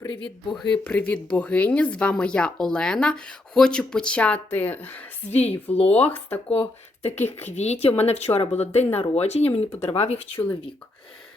Привіт, боги, привіт, богині! З вами я Олена. Хочу почати свій влог з такого, таких квітів. У мене вчора було день народження, мені подарував їх чоловік.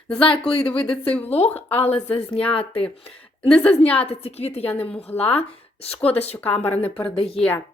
Не знаю, коли вийде цей влог, але зазняти, не зазняти ці квіти я не могла. Шкода, що камера не передає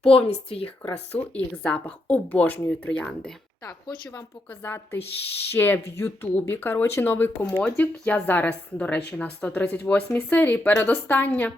повністю їх красу і їх запах. Обожнюю троянди. Так, хочу вам показати ще в Ютубі, коротше, новий комодік. Я зараз, до речі, на 138 серії, передостання.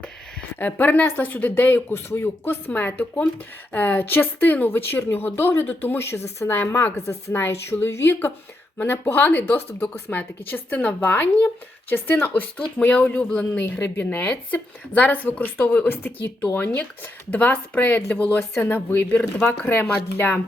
Е, Перенесла сюди деяку свою косметику, е, частину вечірнього догляду, тому що засинає мак, засинає чоловік. У мене поганий доступ до косметики. Частина ванні, частина ось тут моя улюблений гребінець. Зараз використовую ось такий тонік, два спреї для волосся на вибір, два крема для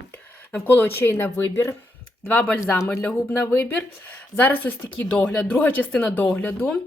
навколо очей на вибір, два бальзами для губ на вибір. Зараз ось такий догляд, друга частина догляду.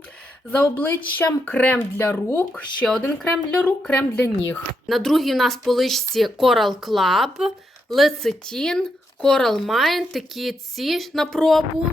За обличчям крем для рук, ще один крем для рук, крем для ніг. На другій у нас поличці Coral Club, Лецитін, Coral Mine, такі ці на пробу.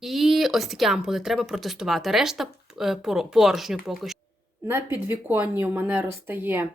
І ось такі ампули треба протестувати. Решта е, порожню поки що. На підвіконні у мене розтає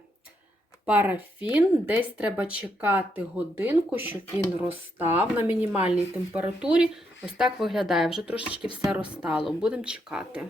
парафін. Десь треба чекати годинку, щоб він розстав на мінімальній температурі. Ось так виглядає. Вже трошечки все розстало. Будемо чекати.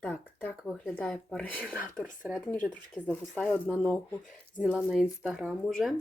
Так, так виглядає парафінатор всередині, вже трошки загусає одна ногу. Зняла на інстаграм уже.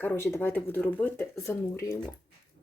Коротше, давайте буду робити. Занурюємо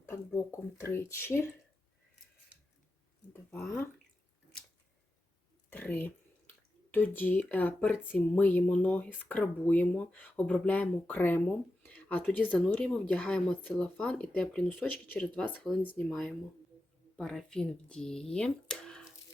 так боком тричі. Два. Три. Тоді е, перед цим миємо ноги, скрабуємо, обробляємо кремом, а тоді занурюємо, вдягаємо целофан і теплі носочки через 20 хвилин знімаємо. Парафін в дії.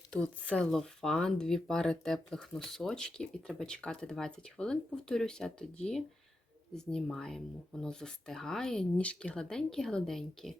Тут целофан, дві пари теплих носочків, і треба чекати 20 хвилин, повторюся, а тоді знімаємо. Воно застигає, ніжки гладенькі-гладенькі.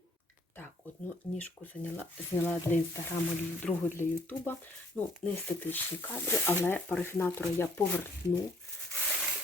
Так, одну ніжку зайняла, зняла для інстаграму, другу для Ютуба. Ну, не естетичні кадри, але парафінатора я поверну,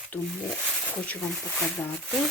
тому хочу вам показати.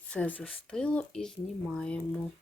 Це застило і знімаємо.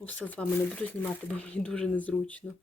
Ну, все з вами не буду знімати, бо мені дуже незручно.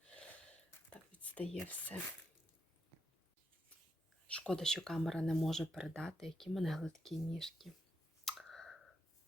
Так відстає все. Шкода, що камера не може передати, які мене гладкі ніжки.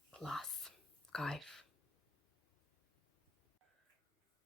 Клас, кайф.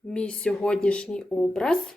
Мій сьогоднішній образ.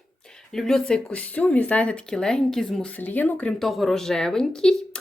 Люблю цей костюм, він, знаєте, такий легенький з мусліну, крім того, рожевенький.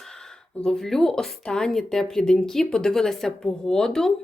Ловлю останні теплі деньки, подивилася погоду,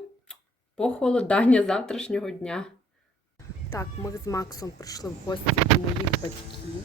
похолодання завтрашнього дня. Так, ми з Максом прийшли в гості до моїх батьків.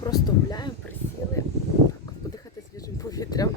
Просто гуляємо, присіли, так, подихати свіжим повітрям.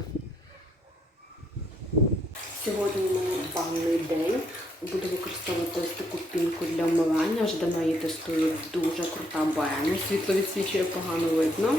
Сьогодні у день. Буду використовувати ось таку пінку для вмивання. Вже давно її тестую. Дуже крута бена. Світло відсвічує погано видно.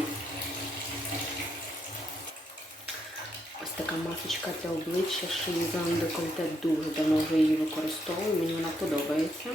Ось така масочка для обличчя Шизан декольте. Дуже давно вже її використовую. Мені вона подобається.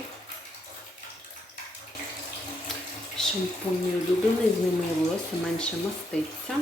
Шампунь улюблений, з ним моє волосся менше маститься.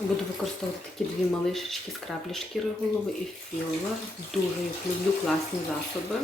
Буду використовувати такі дві малишечки скраблі шкіри голови і філа. Дуже їх люблю, класні засоби.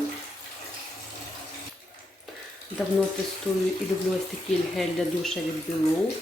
Давно тестую і люблю ось такий гель для душа від Білу.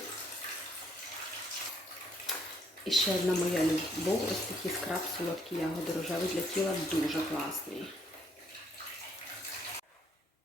І ще одна моя любов, ось такий скраб солодкі ягоди рожевий для тіла дуже класний.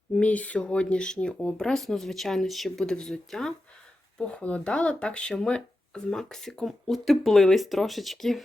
Мій сьогоднішній образ, ну, звичайно, ще буде взуття. Похолодало, так що ми з Максиком утеплились трошечки.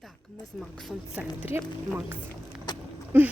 Так, ми з Максом в центрі. Макс.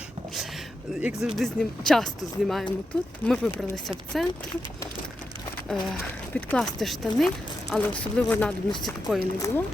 Як завжди, знім... часто знімаємо тут. Ми вибралися в центр. Е, підкласти штани, але особливо надобності такої не було.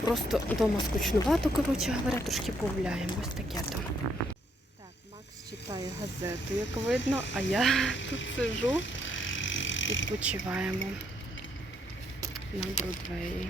Просто вдома скучнувато, коротше говоря, трошки погуляємо. Ось таке там. Так, Макс читає газету, як видно, а я тут сижу, відпочиваємо на Бродвеї.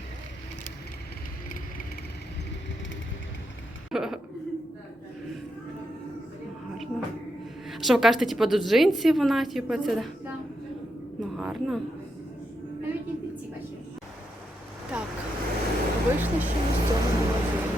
Гарно. А що ви кажете, типу, до джинсів вона, типу, це? да? Так, Ну, гарно. навіть і піці бачиш. Так, вийшли ще з цього магазину.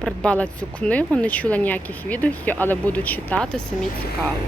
Придбала цю книгу, не чула ніяких відгуків, але буду читати, самі цікаво.